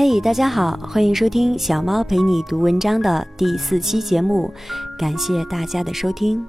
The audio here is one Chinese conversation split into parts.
嘿，大家好，欢迎收听小猫陪你读文章的第四期节目，感谢大家的收听。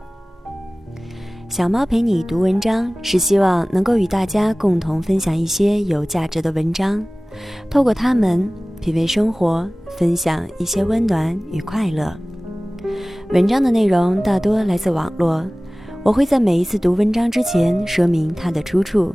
小猫陪你读文章是希望能够与大家共同分享一些有价值的文章，透过它们品味生活，分享一些温暖与快乐。文章的内容大多来自网络，我会在每一次读文章之前说明它的出处。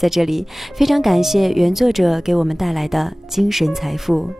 在这里，非常感谢原作者给我们带来的精神财富。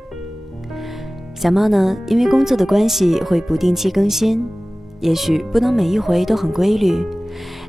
小猫呢，因为工作的关系会不定期更新，也许不能每一回都很规律，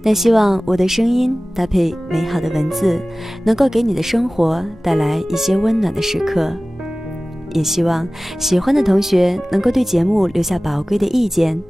但希望我的声音搭配美好的文字，能够给你的生活带来一些温暖的时刻。也希望喜欢的同学能够对节目留下宝贵的意见。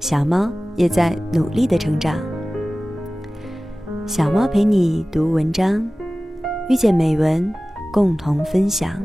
小猫也在努力的成长。小猫陪你读文章，遇见美文，共同分享。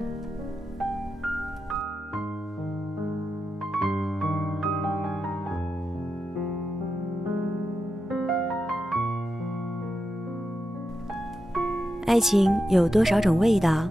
爱情有多少种味道？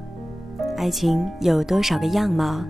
爱情有多少个样貌？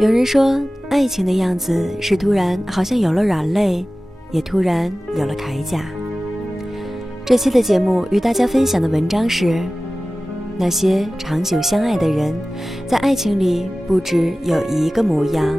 有人说，爱情的样子是突然好像有了软肋，也突然有了铠甲。这期的节目与大家分享的文章是：那些长久相爱的人，在爱情里不只有一个模样。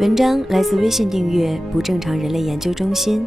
文章来自微信订阅不正常人类研究中心，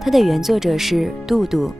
它的原作者是杜杜。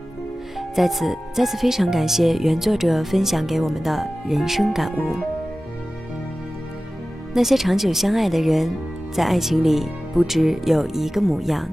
在此，再次非常感谢原作者分享给我们的人生感悟。那些长久相爱的人，在爱情里不只有一个模样。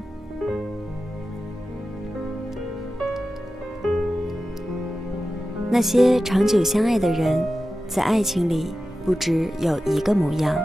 那些长久相爱的人，在爱情里不只有一个模样。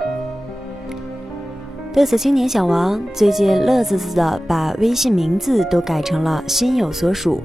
嘚瑟青年小王最近乐滋滋的把微信名字都改成了“心有所属”，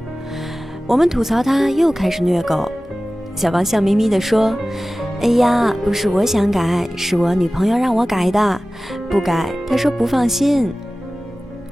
我们吐槽他又开始虐狗。小王笑眯眯地说：“哎呀，不是我想改，是我女朋友让我改的，不改她说不放心。”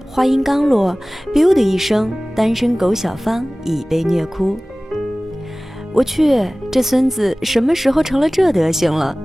话音刚落，biu 的一声，单身狗小芳已被虐哭。我去，这孙子什么时候成了这德行了？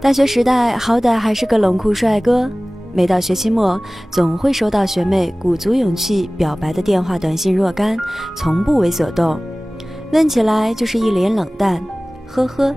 大学时代好歹还是个冷酷帅哥，每到学期末，总会收到学妹鼓足勇气表白的电话、短信若干，从不为所动。问起来就是一脸冷淡，呵呵。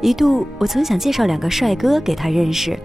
一度我曾想介绍两个帅哥给他认识，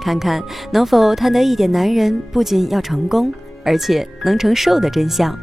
看看能否探得一点男人不仅要成功，而且能承受的真相。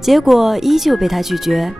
结果依旧被他拒绝。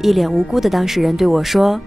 一脸无辜的当事人对我说：“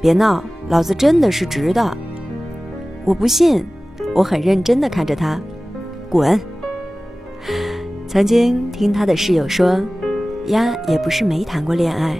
别闹，老子真的是直的。”我不信，我很认真的看着他，滚。曾经听他的室友说，丫，也不是没谈过恋爱，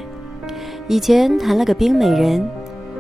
以前谈了个冰美人，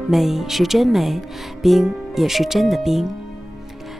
美是真美，冰也是真的冰，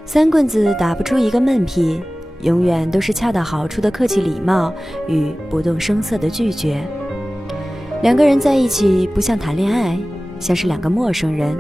三棍子打不出一个闷屁，永远都是恰到好处的客气礼貌与不动声色的拒绝。两个人在一起不像谈恋爱，像是两个陌生人，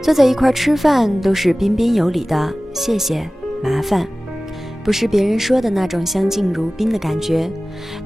坐在一块吃饭都是彬彬有礼的，谢谢，麻烦，不是别人说的那种相敬如宾的感觉，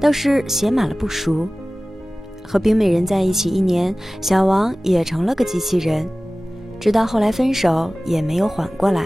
倒是写满了不熟。和冰美人在一起一年，小王也成了个机器人，直到后来分手也没有缓过来。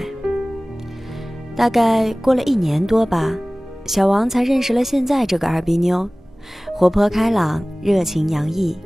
大概过了一年多吧，小王才认识了现在这个二逼妞。活泼开朗，热情洋溢，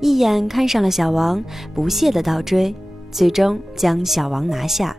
一眼看上了小王，不懈的倒追，最终将小王拿下。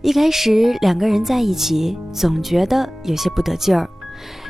一开始两个人在一起，总觉得有些不得劲儿，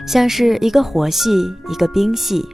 像是一个火系，一个冰系。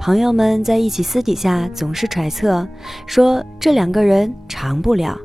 朋友们在一起私底下总是揣测，说这两个人长不了。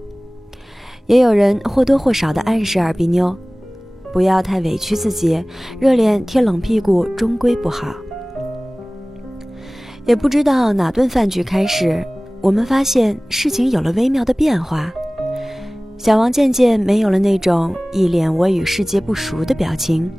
也有人或多或少的暗示二逼妞。不要太委屈自己，热脸贴冷屁股终归不好。也不知道哪顿饭局开始，我们发现事情有了微妙的变化。小王渐渐没有了那种一脸我与世界不熟的表情，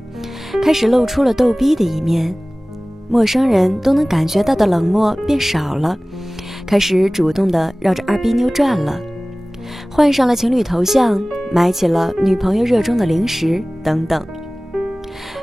开始露出了逗逼的一面。陌生人都能感觉到的冷漠变少了，开始主动的绕着二逼妞转了。换上了情侣头像，买起了女朋友热衷的零食等等，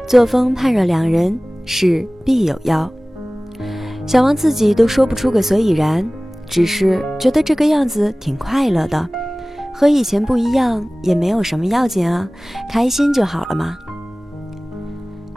作风判若两人，是必有妖。小王自己都说不出个所以然，只是觉得这个样子挺快乐的，和以前不一样，也没有什么要紧啊，开心就好了嘛。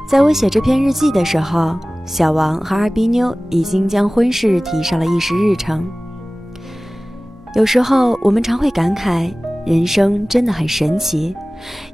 在我写这篇日记的时候，小王和二逼妞已经将婚事提上了议事日程。有时候我们常会感慨，人生真的很神奇，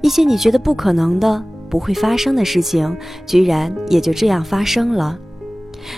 一些你觉得不可能的、不会发生的事情，居然也就这样发生了。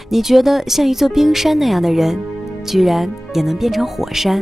你觉得像一座冰山那样的人，居然也能变成火山。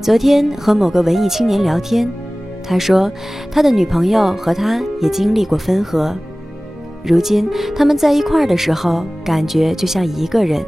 昨天和某个文艺青年聊天，他说他的女朋友和他也经历过分合，如今他们在一块儿的时候，感觉就像一个人，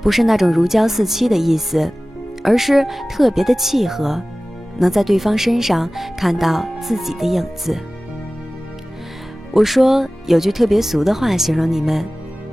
不是那种如胶似漆的意思，而是特别的契合，能在对方身上看到自己的影子。我说有句特别俗的话形容你们，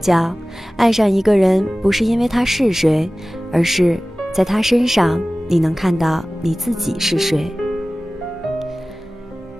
叫爱上一个人不是因为他是谁，而是在他身上你能看到你自己是谁。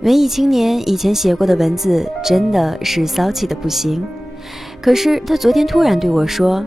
文艺青年以前写过的文字真的是骚气的不行，可是他昨天突然对我说，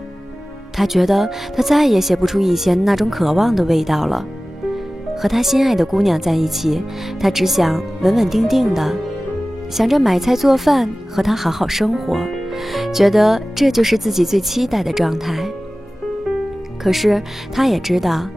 他觉得他再也写不出以前那种渴望的味道了。和他心爱的姑娘在一起，他只想稳稳定定的。想着买菜做饭，和他好好生活，觉得这就是自己最期待的状态。可是他也知道，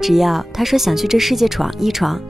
只要他说想去这世界闯一闯，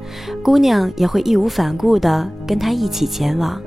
姑娘也会义无反顾地跟他一起前往。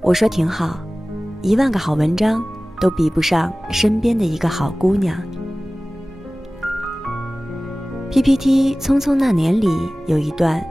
我说挺好，一万个好文章都比不上身边的一个好姑娘。PPT《匆匆那年》里有一段。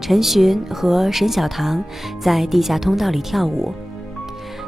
陈寻和沈小棠在地下通道里跳舞，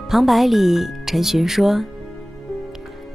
旁白里陈寻说：“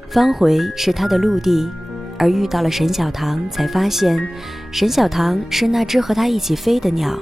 方回是他的陆地，而遇到了沈小棠，才发现沈小棠是那只和他一起飞的鸟。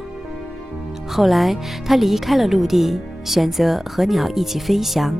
后来他离开了陆地，选择和鸟一起飞翔，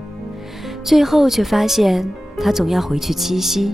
最后却发现他总要回去栖息。”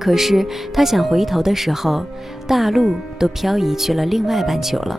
可是他想回头的时候，大陆都漂移去了另外半球了。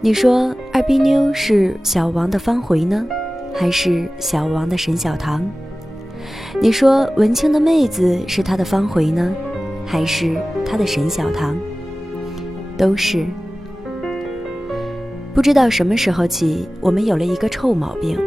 你说二逼妞是小王的方回呢，还是小王的沈小棠？你说文清的妹子是他的方回呢，还是他的沈小棠？都是。不知道什么时候起，我们有了一个臭毛病，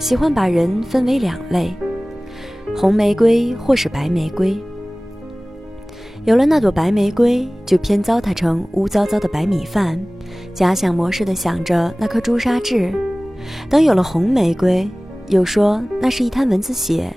喜欢把人分为两类。红玫瑰或是白玫瑰，有了那朵白玫瑰，就偏糟蹋成污糟糟的白米饭，假想模式的想着那颗朱砂痣；等有了红玫瑰，又说那是一滩蚊子血，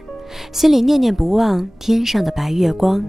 心里念念不忘天上的白月光。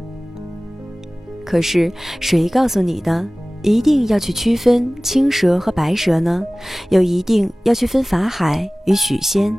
可是谁告诉你的，一定要去区分青蛇和白蛇呢？又一定要去分法海与许仙？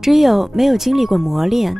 只有没有经历过磨练，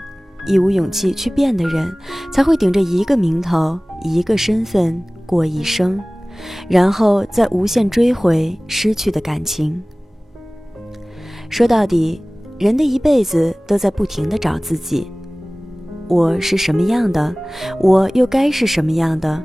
亦无勇气去变的人，才会顶着一个名头、一个身份过一生，然后再无限追回失去的感情。说到底，人的一辈子都在不停地找自己：我是什么样的？我又该是什么样的？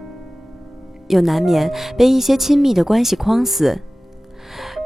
又难免被一些亲密的关系框死。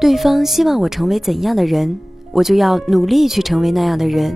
对方希望我成为怎样的人？我就要努力去成为那样的人，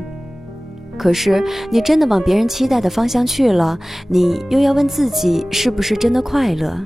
可是你真的往别人期待的方向去了，你又要问自己是不是真的快乐？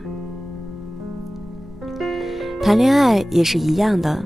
谈恋爱也是一样的，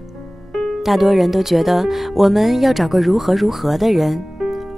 大多人都觉得我们要找个如何如何的人，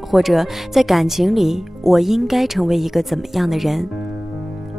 或者在感情里我应该成为一个怎么样的人，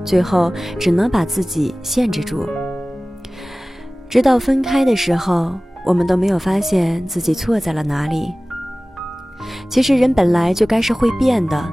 最后只能把自己限制住，直到分开的时候。我们都没有发现自己错在了哪里。其实人本来就该是会变的，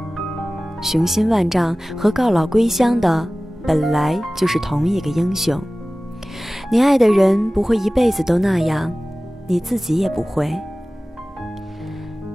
雄心万丈和告老归乡的本来就是同一个英雄。你爱的人不会一辈子都那样，你自己也不会。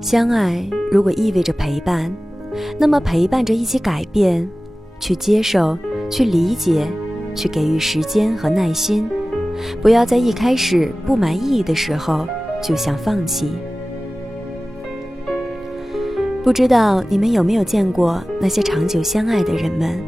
相爱如果意味着陪伴，那么陪伴着一起改变，去接受，去理解，去给予时间和耐心。不要在一开始不满意的时候就想放弃。不知道你们有没有见过那些长久相爱的人们？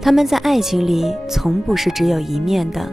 他们在爱情里从不是只有一面的。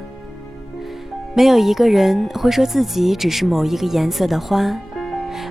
没有一个人会说自己只是某一个颜色的花，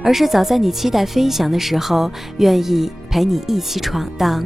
而是早在你期待飞翔的时候，愿意陪你一起闯荡；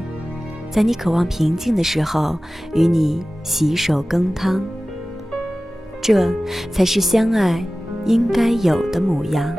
在你渴望平静的时候，与你洗手羹汤。这才是相爱应该有的模样。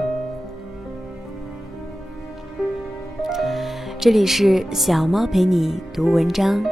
这里是小猫陪你读文章，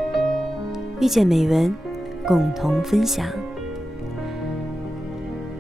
遇见美文，共同分享。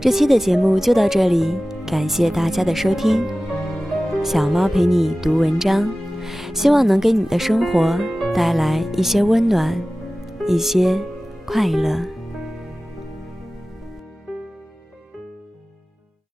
这期的节目就到这里，感谢大家的收听。小猫陪你读文章，希望能给你的生活带来一些温暖，一些快乐。